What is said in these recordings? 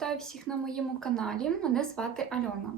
вітаю всіх на моєму каналі. Мене звати Альона.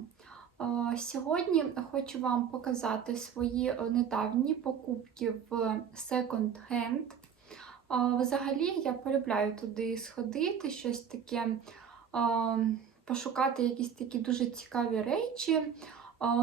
Е, Сьогодні хочу вам показати свої е, недавні покупки в Second Hand. Е, Взагалі, я полюбляю туди сходити, щось таке, пошукати якісь такі дуже цікаві речі.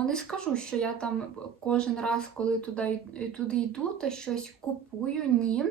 Не скажу, що я там кожен раз, коли туди йду, то щось купую. Ні.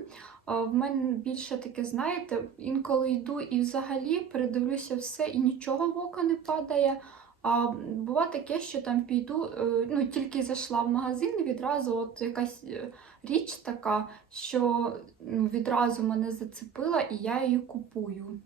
В мене більше таке, знаєте, інколи йду і взагалі передивлюся все, і нічого в око не падає. А буває таке, що там піду, е, ну тільки зайшла в магазин, і відразу от якась е, річ така, що ну, відразу мене зацепила, і я її купую.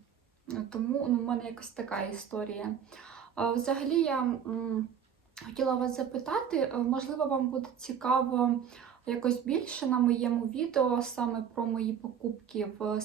Тому ну, в мене якась така історія. Взагалі я хотіла вас запитати, е, можливо, вам буде цікаво якось більше на моєму відео саме про мої покупки в.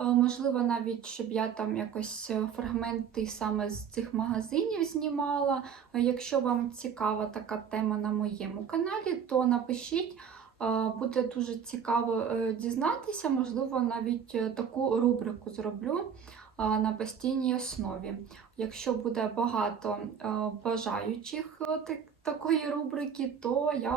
Е, Можливо, навіть щоб я там якось е, фрагменти саме з цих магазинів знімала. Е, Якщо вам цікава така тема на моєму каналі, то напишіть. Е, Буде дуже цікаво дізнатися, можливо, навіть таку рубрику зроблю на постійній основі. Якщо буде багато е, бажаючих е, такої рубрики, то я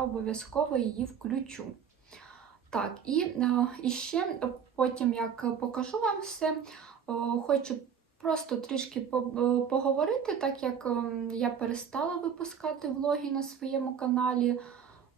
обов'язково її включу. Так, і, е, і ще потім, як покажу вам все, хочу просто трішки поговорити, так як я перестала випускати влоги на своєму каналі.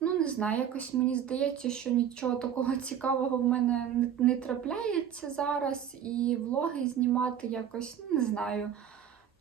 Ну, не знаю, якось мені здається, що нічого такого цікавого в мене не, не трапляється зараз, і влоги знімати якось, ну, не знаю,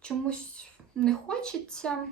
чомусь не хочеться.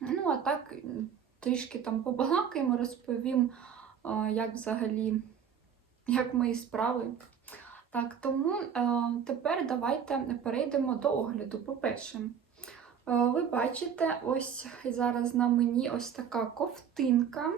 Ну, а так трішки там побалакаємо, розповім, е, як взагалі, як мої справи. Так, тому е, тепер давайте перейдемо до огляду. По-перше, е, ви бачите, ось зараз на мені ось така ковтинка.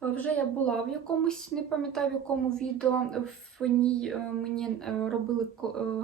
Вже я була в якомусь, не пам'ятаю в якому відео, в ній мені робили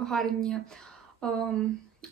гарні е,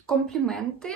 компліменти.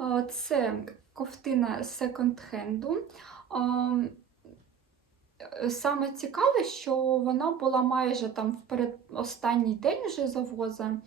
Е, Це ковтина секонд-хенду. Е, Саме цікаве, що вона була майже там в передостанній день вже завоза,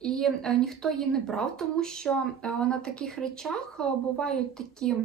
і е, ніхто її не брав, тому що на таких речах бувають такі,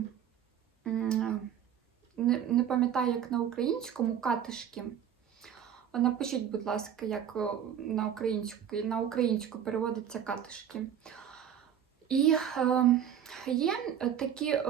не, пам'ятаю, як на українському, катишки. Напишіть, будь ласка, як на українську, на українську переводиться катишки. І е, є такі, е,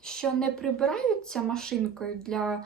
що не прибираються машинкою для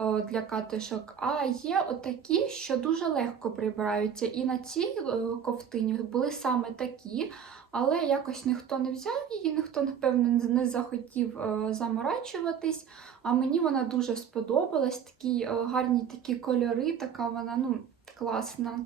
е, для катишок, а є отакі, що дуже легко прибираються. І на цій е, ковтині були саме такі, але якось ніхто не взяв її, ніхто, напевно, не захотів е, заморачуватись. А мені вона дуже сподобалась, такі е, гарні такі кольори, така вона ну, класна.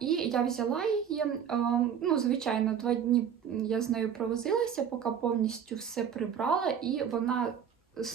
І я взяла її. Ну, звичайно, два дні я з нею провозилася, поки повністю все прибрала, і вона,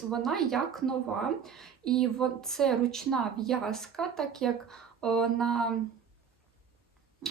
вона як нова. І це ручна в'язка, так як е, на,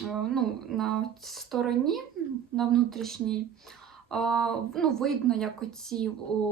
е, ну, на стороні, на внутрішній, ну, видно, як оці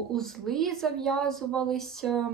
узли зав'язувалися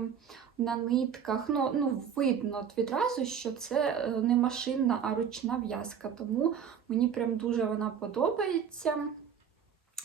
на нитках. Ну, ну видно відразу, що це е, не машинна, а ручна в'язка. Тому мені прям дуже вона подобається.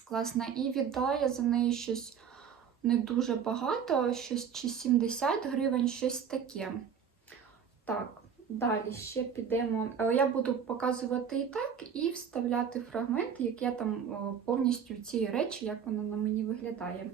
Класна. І віддала я за неї щось не дуже багато, щось чи 70 гривень, щось таке. Так, далі ще підемо. Е, Я буду показувати і так, і вставляти фрагменти, як я там о, повністю ці речі, як вона на мені виглядає.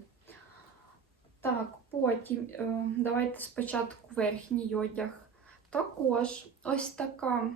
Так, потім е, давайте спочатку верхній одяг. Також ось така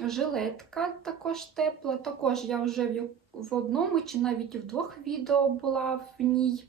жилетка, також тепла. Також я вже в, одному чи навіть в двох відео була в ній.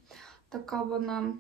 Така вона.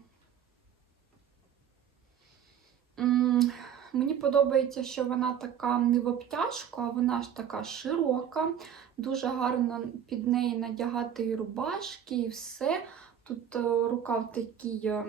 Мені подобається, що вона така не в обтяжку, а вона ж така широка. Дуже гарно під неї надягати і рубашки, і все. Тут е, рукав такий е,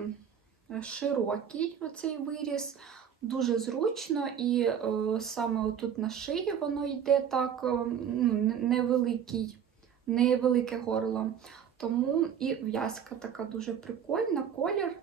широкий, оцей виріз, дуже зручно, і е, саме тут на шиї воно йде так, ну, невеликий, невелике горло. Тому і в'язка така дуже прикольна, колір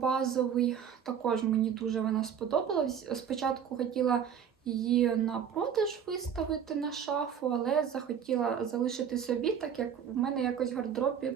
базовий. Також мені дуже вона сподобалась. Спочатку хотіла її на продаж виставити на шафу, але захотіла залишити собі, так як в мене якось в гардеробі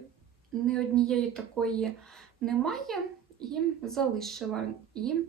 ні однієї такої немає, і залишила. І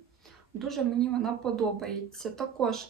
дуже мені вона подобається. Також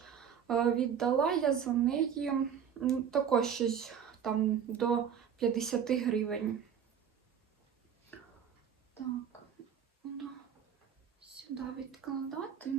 е, віддала я за неї також щось там до 50 гривень. Так, воно сюди відкладати.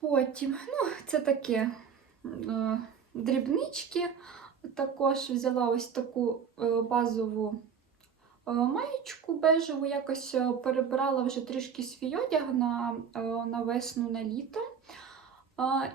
Потім, ну, це таке е, дрібнички. Також взяла ось таку е, базову е, маєчку бежеву, якось е, перебирала вже трішки свій одяг на, на весну, на літо.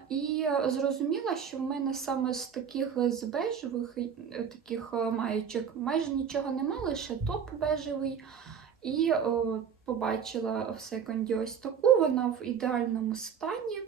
І зрозуміла, що в мене саме з таких з бежевих таких маєчок майже нічого нема, лише топ бежевий. І о, побачила в секонді ось таку, вона в ідеальному стані.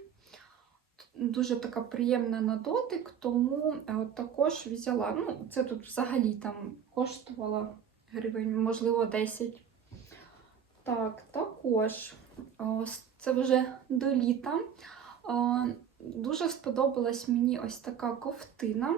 Дуже така приємна на дотик, тому е, також взяла. Ну, це тут взагалі там коштувало гривень, можливо, 10. Так, також це вже до літа. Дуже сподобалась мені ось така ковтина.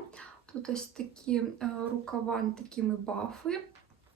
Тут ось такі е, рукава, такими бафи.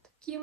Такі.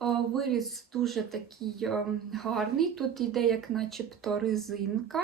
Виріз дуже такий е, гарний. Тут йде, як начебто, резинка.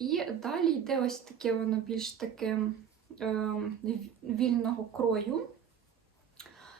І далі йде ось таке воно більш таке е, вільного крою.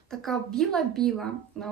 Така біла-біла. Е,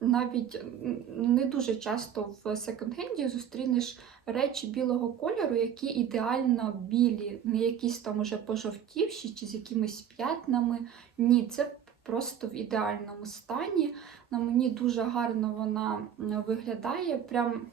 Навіть не дуже часто в секонд-хенді зустрінеш речі білого кольору, які ідеально білі, не якісь там уже пожовтівші чи з якимись п'ятнами. Ні, це просто в ідеальному стані. На мені дуже гарно вона виглядає. Прям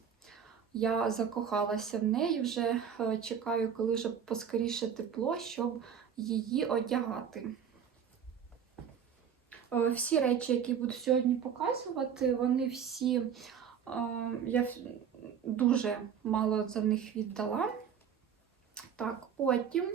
я закохалася в неї, вже е, чекаю, коли вже поскоріше тепло, щоб її одягати. Е, Всі речі, які буду сьогодні показувати, вони всі е, я дуже мало за них віддала. Так, потім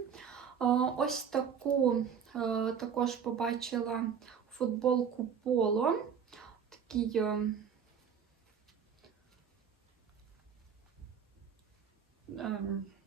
ось таку також побачила футболку Поло. Такий е, ем,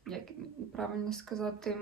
як правильно сказати,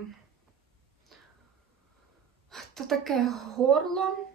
то таке горло.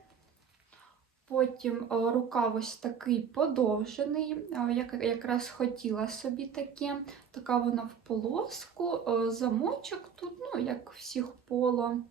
Потім е, рукав ось такий подовжений, е, як якраз хотіла собі таке. Така вона в полоску, е, замочок тут, ну, як всіх поло.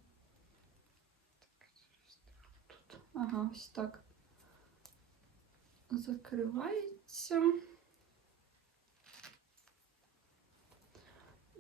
Ага, ось так закривається.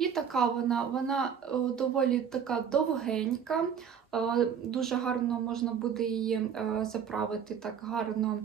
І така вона, вона е, доволі така довгенька, е, дуже гарно можна буде її е, заправити так гарно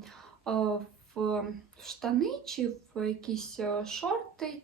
в штани чи в якісь шорти.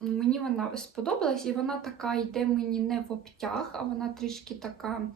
Мені вона сподобалась, і вона така йде мені не в обтяг, а вона трішки така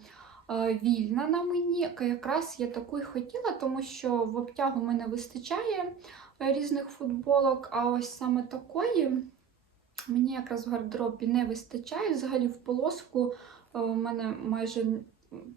вільна на мені. Якраз я таку і хотіла, тому що в обтягу мене вистачає різних футболок, а ось саме такої мені якраз в гардеробі не вистачає. Взагалі в полоску е, у мене майже,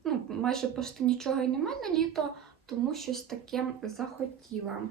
ну, майже почти нічого і немає на літо, тому щось таке захотіла.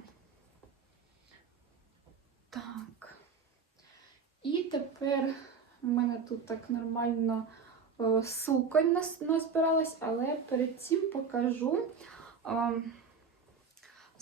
Так. І тепер у мене тут так нормально е, суконь назбиралась, але перед цим покажу.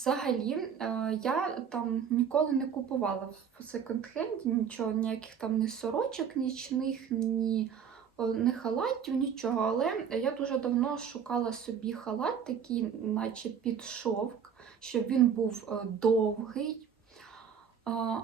Взагалі, е, я там ніколи не купувала в секонд-хенді нічого, ніяких там ні сорочок нічних, ні, е, ні халатів, нічого. Але я дуже давно шукала собі халат, такий, наче під шовк, щоб він був е, довгий.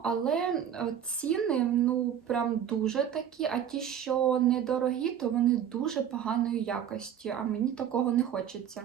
Але е, ціни ну прям дуже такі, а ті, що недорогі, то вони дуже поганої якості, а мені такого не хочеться.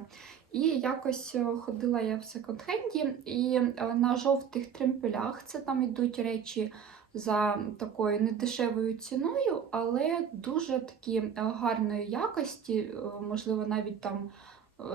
І якось е, ходила я в секонд-хенді, і е, на жовтих тремпелях це там йдуть речі за такою недешевою ціною, але дуже такі е, гарної якості, можливо, навіть там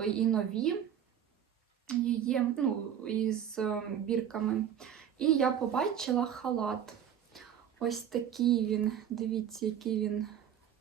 і нові є, ну, із бірками. І я побачила халат. Ось такий він, дивіться, який він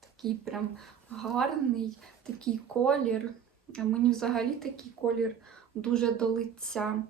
такий прям гарний, такий колір. Мені взагалі такий колір дуже до лиця.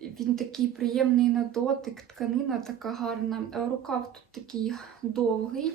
він такий приємний на дотик, тканина така гарна. Рукав тут такий довгий.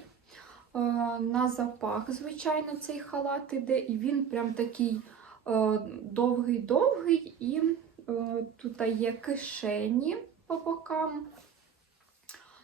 Е, На запах, звичайно, цей халат іде, і він прям такий е, довгий-довгий, і е, тут є кишені по бокам.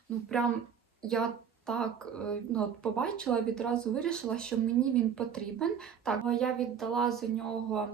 Ну, прям я так е, ну, побачила, відразу вирішила, що мені він потрібен. Так, е, я віддала за нього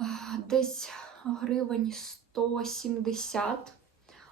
е, десь гривень 170.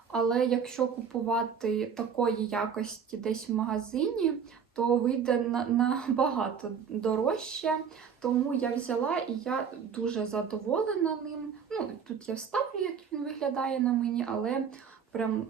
Але якщо купувати такої якості десь в магазині, то вийде на- набагато дорожче. Тому я взяла і я дуже задоволена ним. Ну, тут я вставлю, як він виглядає на мені, але прям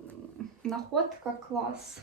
находка клас.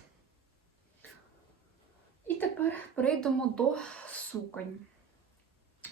І тепер перейдемо до суконь.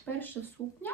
Перша сукня.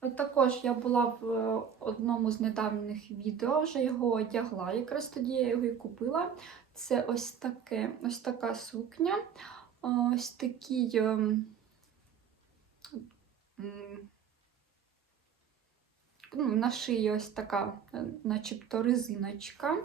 От також я була в е, одному з недавніх відео, вже його одягла. Якраз тоді я його і купила. Це ось таке, ось така сукня. Ось такий. ем, Ну, на шиї ось така, е, начебто резиночка.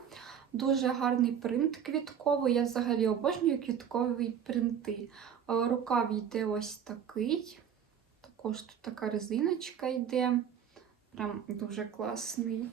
Дуже гарний принт квітковий. Я взагалі обожнюю квіткові принти. Рукав йде ось такий. Також тут така резиночка йде. Прям дуже класний.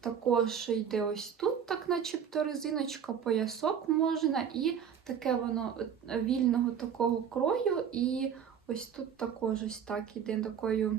Також йде ось тут, так начебто резиночка, поясок можна, і таке воно е, вільного такого крою. І ось тут також ось так іде такою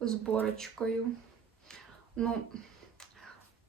зборочкою. Ну,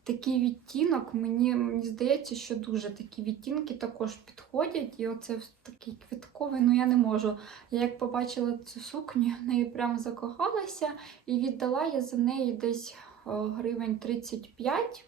такий відтінок, мені, мені здається, що дуже такі відтінки також підходять. І оце такий квітковий, ну я не можу. Я як побачила цю сукню, в неї прям закохалася і віддала я за неї десь гривень 35.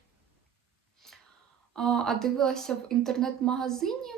А, а дивилася в інтернет-магазині.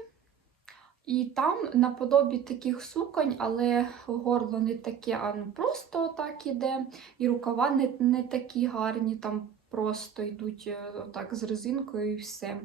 І там наподобі таких суконь, але горло не таке, а ну просто так іде. І рукава не, не такі гарні, там просто йдуть е, отак з резинкою і все.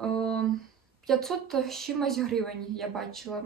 Е, 500 чимось гривень я бачила.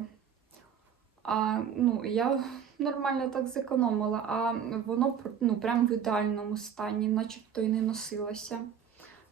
А, ну, я нормально так зекономила, а воно ну, прям в ідеальному стані, начебто і не носилося.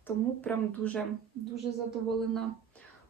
Тому прям дуже, дуже задоволена.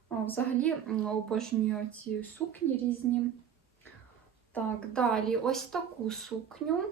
А, Взагалі обожнюю ці сукні різні. Так, далі ось таку сукню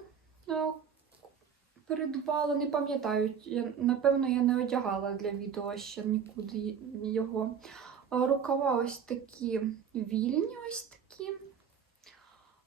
придбала, не пам'ятаю, напевно, я не одягала для відео ще нікуди його. Рукава ось такі вільні, ось такі.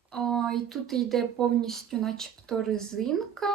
А, І тут йде повністю, начебто, резинка.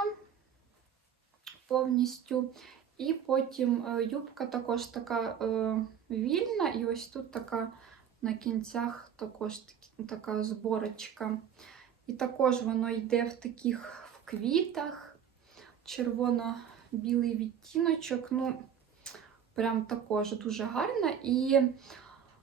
Повністю. І потім е, юбка також така е, вільна, і ось тут така на кінцях також така зборочка. І також воно йде в таких в квітах, червоно-білий відтіночок. Ну, прям також дуже гарна і е,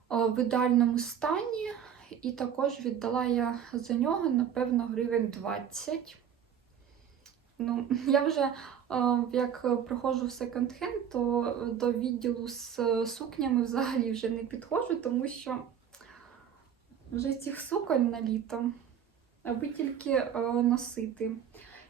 в ідеальному стані. І також віддала я за нього, напевно, гривень 20. Ну, я вже е, як проходжу в секонд-хенд, то до відділу з е, сукнями взагалі вже не підходжу, тому що вже цих суконь на літо, аби тільки носити.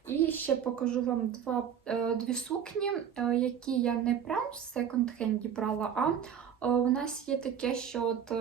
І ще покажу вам два, е, дві сукні, е, які я не прям в секонд-хенді брала, а е, у нас є таке, що от.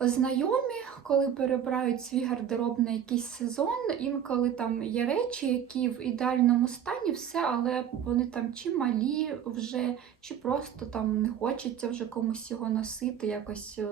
Знайомі, коли перебирають свій гардероб на якийсь сезон, інколи там є речі, які в ідеальному стані, все, але вони там чи малі вже, чи просто там не хочеться вже комусь його носити, якось е,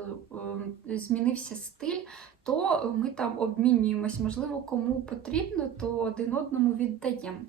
е, змінився стиль, то ми там обмінюємось. Можливо, кому потрібно, то один одному віддаємо.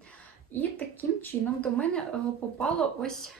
І таким чином до мене е, попало ось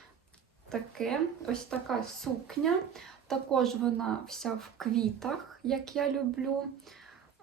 таке, ось така сукня. Також вона вся в квітах, як я люблю.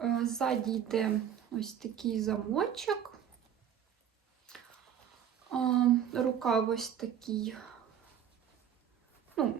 Е, Ззаді йде ось такий замочок. А, Рукав ось такий, ну,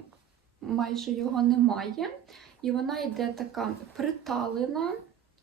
майже його немає. І вона йде така приталена,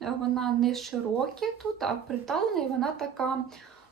Е, вона не широка тут, а приталена, і вона така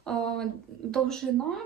е, довжина.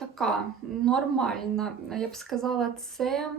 Така нормальна. Я б сказала, це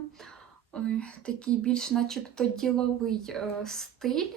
такий більш начебто діловий е, стиль.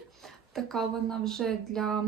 Така вона вже для,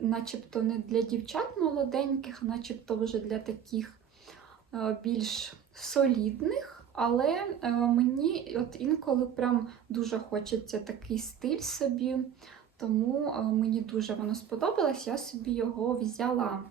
начебто не для дівчат молоденьких, начебто вже для таких е, більш солідних. Але е, мені от інколи прям дуже хочеться такий стиль собі, тому е, мені дуже воно сподобалось, я собі його взяла.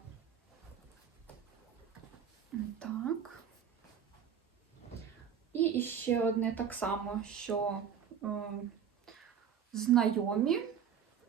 Так. І ще одне так само, що е, знайомі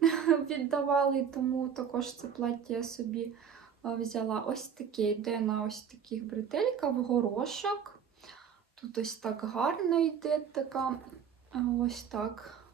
віддавали, тому також це плаття я собі е, взяла. Ось таке йде на ось таких бретельках горошок. Тут ось так гарно йде така е, ось так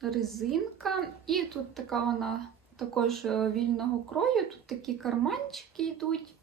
резинка. І тут така вона також е, вільного крою. Тут такі карманчики йдуть.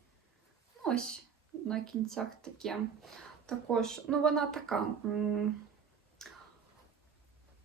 Ну, Ось на кінцях таке. Також, ну, вона така.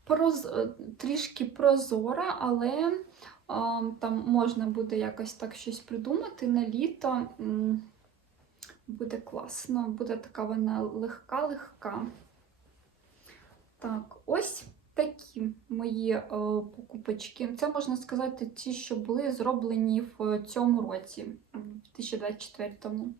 проз... е, трішки прозора, але а, там можна буде якось так щось придумати на літо. Буде класно, буде така вона легка-легка. Так, ось такі мої е, покупочки. Це можна сказати, ті, що були зроблені в цьому році, в 2024-му.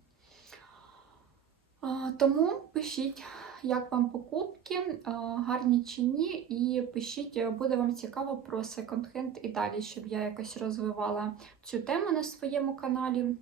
Тому пишіть, як вам покупки, гарні чи ні, і пишіть, е, буде вам цікаво про секонд-хенд і далі, щоб я якось розвивала цю тему на своєму каналі.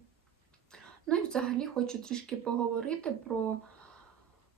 Ну і взагалі хочу трішки поговорити про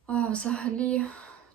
взагалі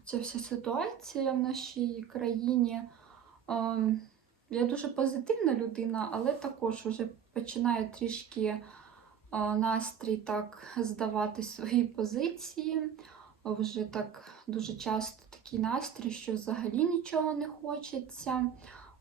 ця вся ситуація в нашій країні. Я дуже позитивна людина, але також вже починає трішки настрій так здавати свої позиції. Вже так дуже часто такий настрій, що взагалі нічого не хочеться.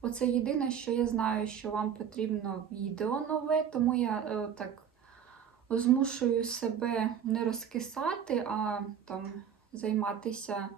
Оце єдине, що я знаю, що вам потрібно відео нове, тому я е, так змушую себе не розкисати, а там займатися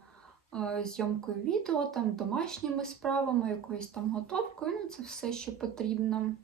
е, зйомкою відео, там домашніми справами, якоюсь там готовкою. Ну, це все, що потрібно.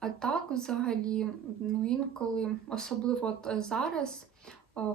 А так, взагалі, ну інколи, особливо от е, зараз,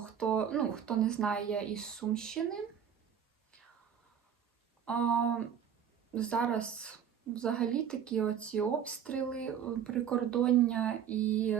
хто, ну, хто не знає, я із Сумщини. А, зараз взагалі такі оці обстріли, е, прикордоння і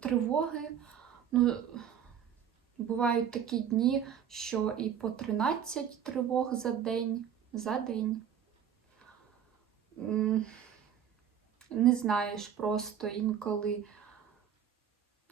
тривоги. Ну, бувають такі дні, що і по 13 тривог за день. За день. Не знаєш просто інколи.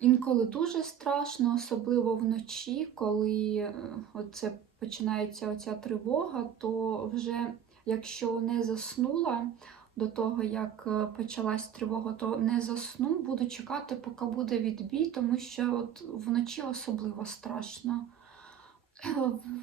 Інколи дуже страшно, особливо вночі, коли е, оце починається оця тривога, то вже якщо не заснула до того, як е, почалась тривога, то не засну, буду чекати, поки буде відбій, тому що от вночі особливо страшно.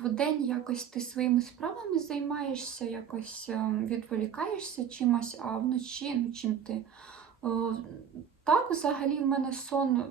Вдень якось ти своїми справами займаєшся, якось е, відволікаєшся чимось, а вночі, ну чим ти. Е, Так, взагалі, в мене сон,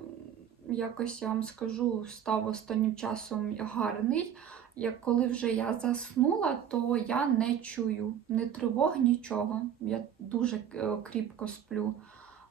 якось я вам скажу, став останнім часом гарний. Як коли вже я заснула, то я не чую ні тривог, нічого. Я дуже е, кріпко сплю.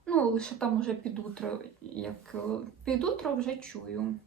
Ну, лише там уже під утро, як е, під утро вже чую.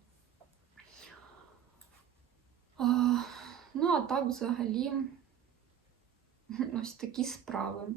Ну, а так взагалі ось такі справи.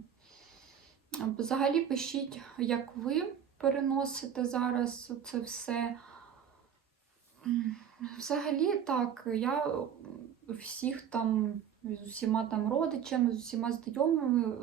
Взагалі пишіть, як ви переносите зараз це все. Взагалі так, я всіх там з усіма там родичами, з усіма знайомими,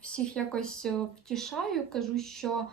всіх якось е, втішаю, кажу, що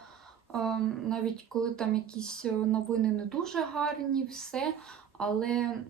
е, навіть коли там якісь новини не дуже гарні, все, але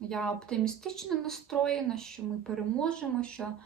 я оптимістично настроєна, що ми переможемо, що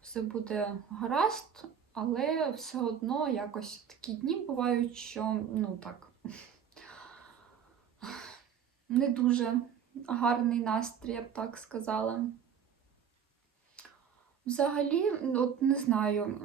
все буде гаразд, але все одно якось такі дні бувають, що ну так не дуже гарний настрій, я б так сказала. Взагалі, от не знаю,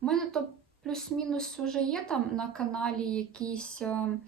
у мене то плюс-мінус вже є там на каналі якісь е,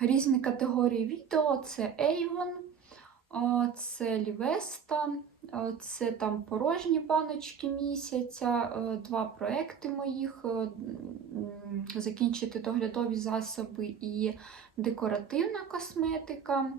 різні категорії відео. Це Avon, це Лівеста, це там порожні баночки місяця, два проекти моїх. Закінчити доглядові засоби і декоративна косметика.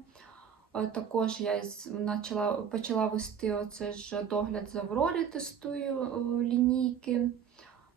Також я начала, почала вести оце ж догляд з Аврори, тестую лінійки.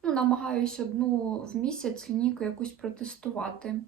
Ну, намагаюсь одну в місяць лінійку якусь протестувати.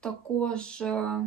Також е,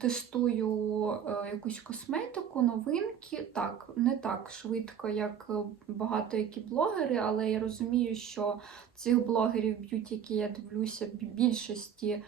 тестую е, якусь косметику, новинки. Так, не так швидко, як е, багато які блогери, але я розумію, що цих блогерів б'ють, які я дивлюся, більшості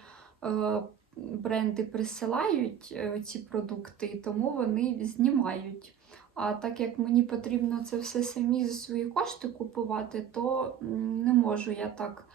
бренди присилають ці продукти, тому вони знімають. А так як мені потрібно це все самі за свої кошти купувати, то не можу я так,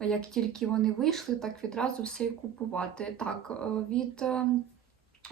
як тільки вони вийшли, так відразу все і купувати. Так, е, від е,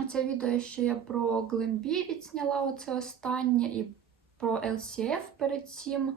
це відео, що я про Глембі відзняла оце останнє, і про LCF перед цим.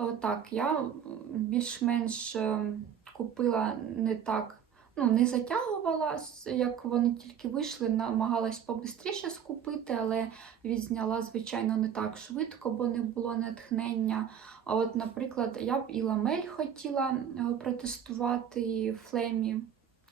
Е, Так, я більш-менш е, купила не так, ну, не затягувала, як вони тільки вийшли, намагалась побистріше скупити, але відзняла, звичайно, не так швидко, бо не було натхнення. А от, наприклад, я б і ламель хотіла е, протестувати і флемі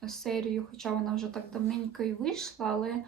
серію, хоча вона вже так давненько і вийшла, але е,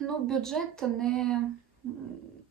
ну, бюджет не,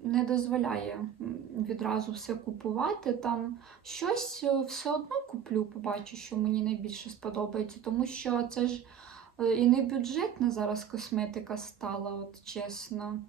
не дозволяє відразу все купувати. Там щось е, все одно куплю, побачу, що мені найбільше сподобається, тому що це ж е, і не бюджетна зараз косметика стала, от чесно.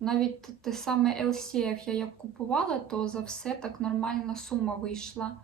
Навіть те саме LCF я як купувала, то за все так нормальна сума вийшла.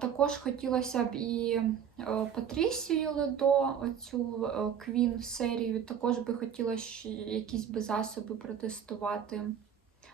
Також хотілося б і е, Патрісію Ледо, оцю е, Queen серію, також би хотіла якісь би засоби протестувати.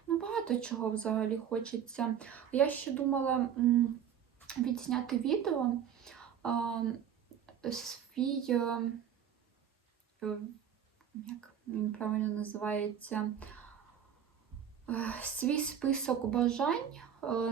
Ну, багато чого взагалі хочеться. Я ще думала відзняти відео свій. е, е, як він правильно називається, е, свій список бажань е,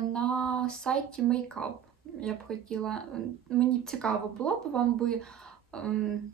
на сайті Makeup. Я б хотіла. Мені цікаво було б вам би. ем,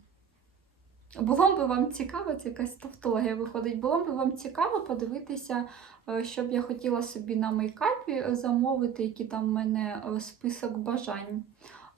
Було б вам цікаво, це якась тавтологія виходить. Було б вам цікаво подивитися, е, що б я хотіла собі на мейкапі замовити, який там в мене е, список бажань.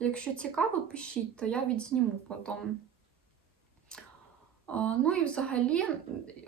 Якщо цікаво, пишіть, то я відзніму потім. Ну і взагалі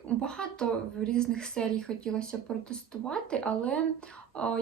багато різних серій хотілося протестувати, але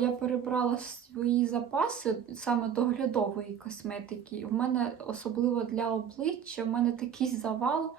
я перебрала свої запаси саме доглядової косметики. У мене особливо для обличчя, в мене такий завал,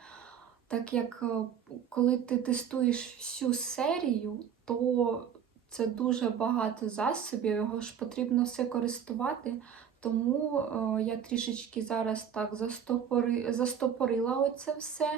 так як е, коли ти тестуєш всю серію, то це дуже багато засобів, його ж потрібно все користувати. Тому е, я трішечки зараз так застопори, застопорила оце все.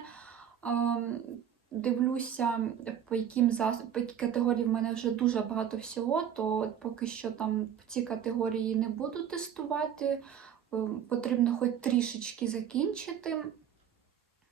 Ем, Дивлюся, по яким зас... по якій категорії в мене вже дуже багато всього, то поки що там ці категорії не буду тестувати. Ем, Потрібно хоч трішечки закінчити.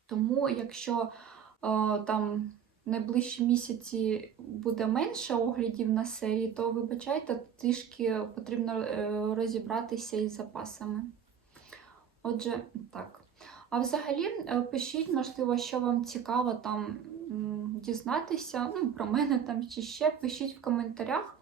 Тому, якщо е, там найближчі місяці буде менше оглядів на серії, то вибачайте, трішки потрібно е, розібратися із запасами. Отже, так. А взагалі, е, пишіть, можливо, що вам цікаво там дізнатися, ну, про мене там чи ще. Пишіть в коментарях.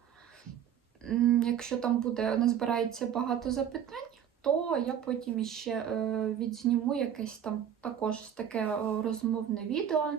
Якщо там буде, назбирається багато запитань, то я потім іще е, відзніму якесь там також таке е, розмовне відео.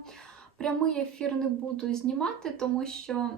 Прямий ефір не буду знімати, тому що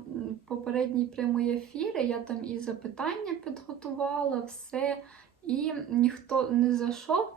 попередній прямий ефір я там і запитання підготувала, все, і ніхто не зайшов.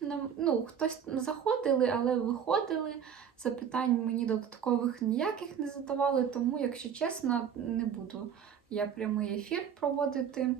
Нам- Ну, хтось заходили, але виходили. Запитань мені додаткових ніяких не задавали, тому, якщо чесно, не буду я прямий ефір проводити.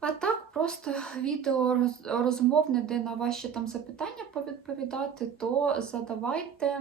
А так, просто відео розмовне, де на ваші там запитання повідповідати, то задавайте,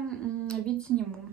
відзніму.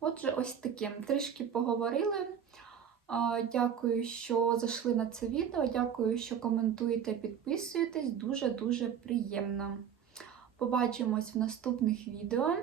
Отже, ось таке. Трішки поговорили. Дякую, що зайшли на це відео. Дякую, що коментуєте, підписуєтесь. Дуже-дуже приємно. Побачимось в наступних відео.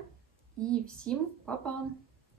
І всім па-па!